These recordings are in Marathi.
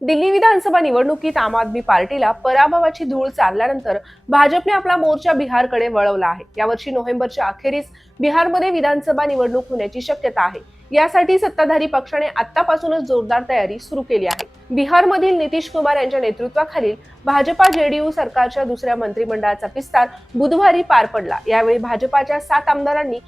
दिल्ली विधानसभा निवडणुकीत आम आदमी पार्टीला पराभवाची धूळ चालल्यानंतर भाजपने आपला मोर्चा बिहारकडे वळवला आहे. यावर्षी नोव्हेंबरच्या अखेरीस बिहारमध्ये विधानसभा निवडणूक होण्याची शक्यता आहे. यासाठी सत्ताधारी पक्षाने आतापासूनच जोरदार तयारी सुरू केली आहे. बिहारमधील नितीश कुमार यांच्या नेतृत्वाखालील भाजपा जेडीयू सरकारच्या दुसऱ्या मंत्रिमंडळाचा विस्तार बुधवारी पार पडला. यावेळी भाजपाच्या सात आमदारांनी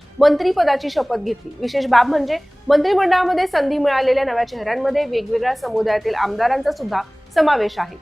मंत्रीपदाची शपथ घेतली. विशेष बाब म्हणजे मंत्रिमंडळामध्ये संधी मिळालेल्या नव्या चेहऱ्यांमध्ये वेगवेगळ्या समुदायातील आमदारांचा सुद्धा समावेश आहे.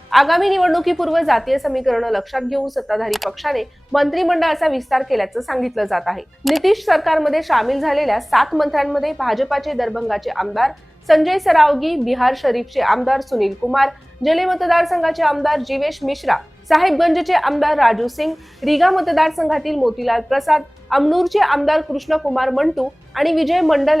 आगामी निवडणुकीपूर्व जातीय समीकरणं लक्षात घेऊन सत्ताधारी पक्षाने मंत्रिमंडळाचा विस्तार केल्याचं सांगितलं जात आहे. नितीश सरकारमध्ये सामील झालेल्या सात मंत्र्यांमध्ये भाजपाचे दरभंगाचे आमदार संजय सरावगी बिहार शरीफचे आमदार सुनील कुमार जले मतदारसंघाचे आमदार जीवेश मिश्रा साहेबगंजचे आमदार राजू सिंग रिगा मतदारसंघातील मोतीलाल प्रसाद अमनूरचे आमदार कृष्णकुमार मंटू आणि विजय मंडल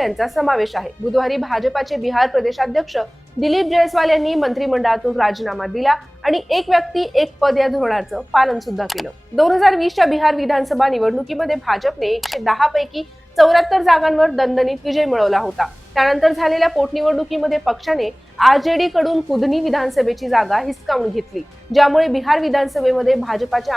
यांचा समावेश आहे. बुधवारी भाजपाचे बिहार प्रदेशाध्यक्ष दिलीप जयस्वाल यांनी मंत्रिमंडळातून राजीनामा दिला आणि एक व्यक्ती एक पद या धोरणाचं पालन सुद्धा केलं. दोन हजार वीसच्या बिहार विधानसभा निवडणुकीमध्ये भाजपने एकशे दहा पैकी चौऱ्याहत्तर जागांवर दणदणीत विजय मिळवला होता. त्यानंतर झालेल्या पोटनिवडणुकीमध्ये पक्षाने आरजेडी कडून कुदनी विधानसभेची जागा हिसकावून घेतली ज्यामुळे बिहार विधानसभेमध्ये भाजपाच्या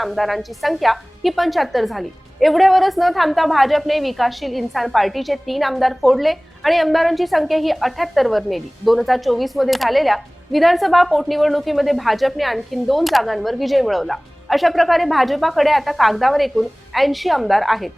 आमदारांची संख्या ही पंच्याहत्तर झाली. एवढ्यावरच न थांबता भाजपने विकासशील इन्सान पार्टीचे तीन आमदार फोडले आणि आमदारांची संख्या ही अठ्याहत्तर वर नेली. दोन हजार चोवीसमध्ये झालेल्या विधानसभा पोटनिवडणुकीमध्ये भाजपने आणखीन दोन जागांवर विजय मिळवला. अशा प्रकारे भाजपाकडे आता कागदावर एकूण ऐंशी आमदार आहेत.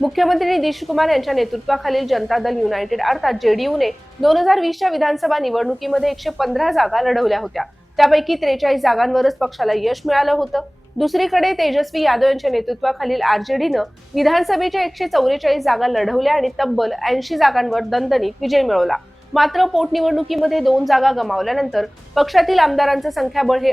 मुख्यमंत्री नितीश कुमार यांच्या नेतृत्वाखालील जनता दल युनायटेड अर्थात जेडीयूने दोन हजार वीसच्या विधानसभा निवडणुकीमध्ये एकशे पंधरा जागा लढवल्या होत्या. त्यापैकी त्रेचाळीस जागांवरच पक्षाला यश मिळालं होतं. दुसरीकडे तेजस्वी यादव यांच्या नेतृत्वाखालील आरजेडीनं विधानसभेच्या एकशे चौवेचाळीस जागा लढवल्या आणि तब्बल ऐंशी जागांवर दणदणीत विजय मिळवला. मात्र पोटनिवडणुकीमध्ये दोन जागा गमावल्यानंतर पक्षातील आमदारांचं संख्याबळ हे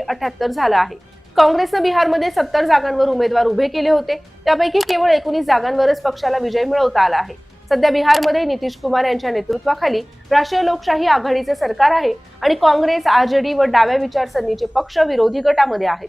अठ्याहत्तर झालं आहे. काँग्रेसनं बिहारमध्ये सत्तर जागांवर उमेदवार उभे केले होते. त्यापैकी केवळ एकोणीस जागांवरच पक्षाला विजय मिळवता आला आहे. सध्या बिहारमध्ये नितीश कुमार यांच्या नेतृत्वाखाली राष्ट्रीय लोकशाही आघाडीचे सरकार आहे आणि काँग्रेस आरजेडी व डाव्या विचारसरणीचे पक्ष विरोधी गटामध्ये आहेत.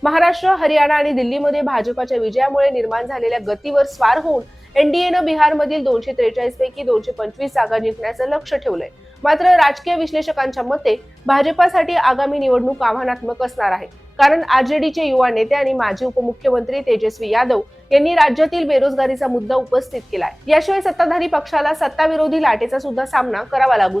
महाराष्ट्र हरियाणा आणि दिल्लीमध्ये भाजपाच्या विजयामुळे निर्माण झालेल्या गतीवर स्वार होऊन एनडीएनं बिहारमधील दोनशे त्रेचाळीस पैकी दोनशे पंचवीस जागा जिंकण्याचं लक्ष ठेवलंय. मात्र राजकीय विश्लेषकांच्या मते भाजपासाठी आगामी निवडणूक आव्हानात्मक असणार आहे. कारण आरजेडीचे युवा नेते आणि माजी उपमुख्यमंत्री तेजस्वी यादव यांनी राज्यातील बेरोजगारीचा मुद्दा उपस्थित केलाय. याशिवाय सत्ताधारी पक्षाला सत्ताविरोधी लाटेचा सुद्धा सामना करावा लागू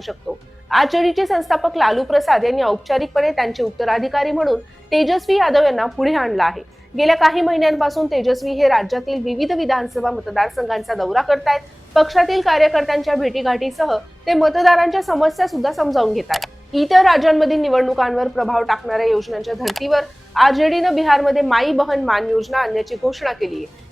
शकतो. आरजेडीचे संस्थापक लालू प्रसाद यांनी औपचारिकपणे त्यांचे उत्तराधिकारी म्हणून तेजस्वी यादव यांना पुढे आणलं आहे. गेल्या काही महिन्यांपासून तेजस्वी हे राज्यातील विविध विधानसभा मतदारसंघांचा दौरा करतायत. पक्षातील कार्यकर्त्यांच्या भेटीगाठीसह ते मतदारांच्या समस्या सुद्धा समजावून घेतात. इतर राज्यांमधील निवडणुकांवर प्रभाव टाकणाऱ्या योजनांच्या धर्तीवर आरजेडीनं बिहारमध्ये माई बहन मान योजना आणण्याची घोषणा केली आहे.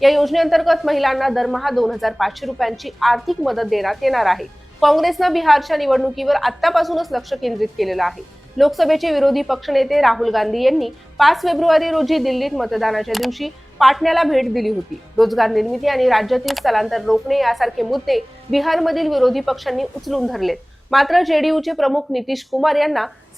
या योजनेअंतर्गत महिलांना दरमहा दोन हजार पाचशे रुपयांची आर्थिक मदत देण्यात येणार आहे. काँग्रेसनं बिहारच्या निवडणुकीवर आतापासूनच लक्ष केंद्रित केलेलं आहे. लोकसभेचे विरोधी पक्षनेते राहुल गांधी यांनी पाच फेब्रुवारी रोजी दिल्लीत मतदानाच्या दिवशी पाटण्याला भेट दिली होती. रोजगार निर्मिती आणि राज्यातील स्थलांतर रोखणे यासारखे मुद्दे बिहारमधील विरोधी पक्षांनी उचलून धरलेत. मात्र जेडीयूचे प्रमुख नितीश कुमार यांना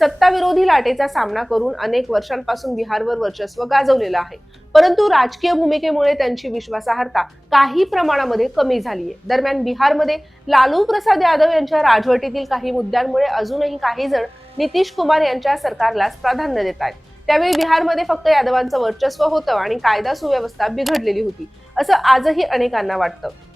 सत्ताविरोधी लाटेचा सामना करून अनेक वर्षांपासून बिहारवर वर्चस्व गाजवलेलं आहे. परंतु राजकीय भूमिकेमुळे त्यांची विश्वासार्हता काही प्रमाणामध्ये कमी झाली आहे दरम्यान बिहारमध्ये लालू प्रसाद यादव यांच्या राजवटीतील काही मुद्द्यांमुळे अजूनही काही जण नितीश कुमार यांच्या सरकारलाच प्राधान्य देत आहेत. त्यावेळी बिहारमध्ये फक्त यादवांचं वर्चस्व होतं आणि कायदा सुव्यवस्था बिघडलेली होती. असं आजही अनेकांना वाटतं.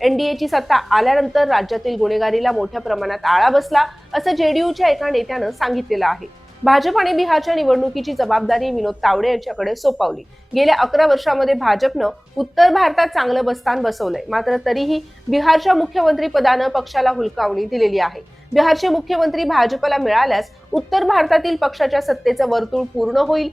एनडीएची सत्ता आल्यानंतर राज्यातील गुन्हेगारीला मोठ्या प्रमाणात आळा बसला असं जेडीयूच्या एका नेत्यानं सांगितलेलं आहे. भाजप आणि बिहारच्या निवडणुकीची जबाबदारी विनोद तावडे यांच्याकडे सोपवली. गेल्या अकरा वर्षामध्ये भाजपनं उत्तर भारतात चांगलं बस्तान बसवलंय. मात्र तरीही बिहारच्या मुख्यमंत्री पदानं पक्षाला हुलकावणी दिलेली आहे. बिहारचे मुख्यमंत्री भाजपला मिळाल्यास उत्तर भारतातील पक्षाच्या सत्तेचं वर्तुळ पूर्ण होईल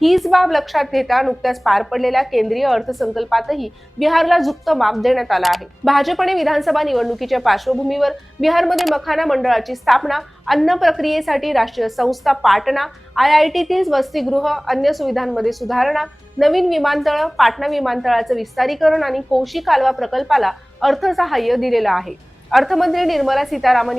हीच बाब लक्षात घेता नुकत्याच पार पडलेल्या केंद्रीय अर्थसंकल्पातही बिहारला झुक्त माप देण्यात आला आहे. भाजपने विधानसभा निवडणुकीच्या पार्श्वभूमीवर बिहारमध्ये मखाना मंडळाची स्थापना अन्न प्रक्रियेसाठी राष्ट्रीय संस्था पाटणा आय आय टीतील वसतिगृह अन्य सुविधांमध्ये सुधारणा नवीन विमानतळ पाटणा विमानतळाचं विस्तारीकरण आणि कोशी कालवा प्रकल्पाला अर्थसहाय्य दिलेलं आहे. अर्थमंत्री निर्मला सीतारामन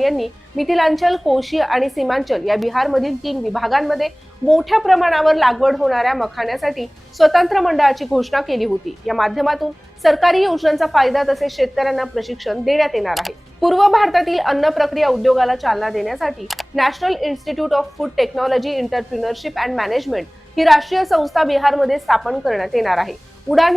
यांनी मिथिलांचल कोशी आणि सीमांचल या बिहारमधील तीन विभागांमध्ये मोठ्या प्रमाणावर लागवड होणाऱ्या मखाण्यासाठी स्वतंत्र मंडळाची घोषणा केली होती. या माध्यमातून सरकारी योजनांचा फायदा तसेच शेतकऱ्यांना प्रशिक्षण देण्यात येणार आहे. पूर्व भारतातील अन्न प्रक्रिया उद्योगाला चालना देण्यासाठी National Institute of Food Technology Entrepreneurship and Management ही राष्ट्रीय संस्था बिहारमध्ये स्थापन करण्यात येणार आहे. उडान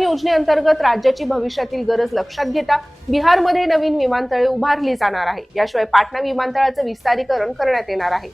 योजनेअंतर्गत राज्याची भविष्यातील गरज लक्षात घेता बिहारमध्ये नवीन विमानतळे उभारली जाणार आहे. याशिवाय पाटणा विमानतळाचं विस्तारीकरण करण्यात येणार आहे.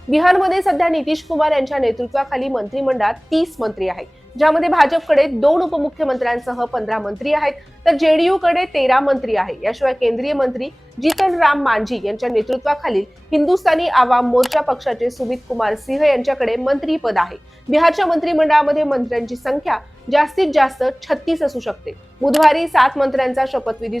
बिहारमध्ये सध्या नितीश कुमार यांच्या नेतृत्वाखाली मंत्रिमंडळात तीस मंत्री आहेत. ज्यामध्ये भाजपकडे दोन उपमुख्यमंत्र्यांसह पंधरा मंत्री आहेत. तर जेडीयू कडे तेरा मंत्री आहे याशिवाय केंद्रीय मंत्री जीतन राम मांझी यांच्या नेतृत्वाखालील हिंदुस्थानी आवाम मोर्चा पक्षाचे सुमित कुमार सिंह यांच्याकडे मंत्रीपद आहे. बिहारच्या मंत्रिमंडळामध्ये मंत्र्यांची संख्या जास्तीत जास्त छत्तीस असू शकते. बुधवारी सात मंत्र्यांचा शपथविधी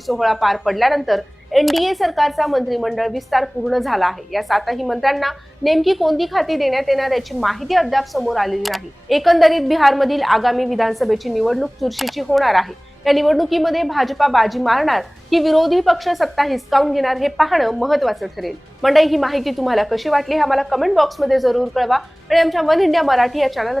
सोहळा पार पडल्यानंतर एनडीए सरकारचा मंत्रिमंडळ विस्तार पूर्ण झाला आहे. या सातही मंत्र्यांना नेमकी कोणती खाती देण्यात येणार याची माहिती अद्याप समोर आलेली नाही. एकंदरीत बिहारमधील आगामी विधानसभेची निवडणूक चुरशीची होणार आहे. या निवडणुकीमध्ये भाजपा बाजी मारणार की विरोधी पक्ष सत्ता हिसकावून घेणार हे पाहणं महत्वाचं ठरेल. मंडळी ही माहिती तुम्हाला कशी वाटली हे आम्हाला कमेंट बॉक्समध्ये जरूर कळवा आणि आमच्या वन इंडिया मराठी या चॅनलला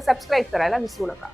सबस्क्राईब करायला विसरू नका.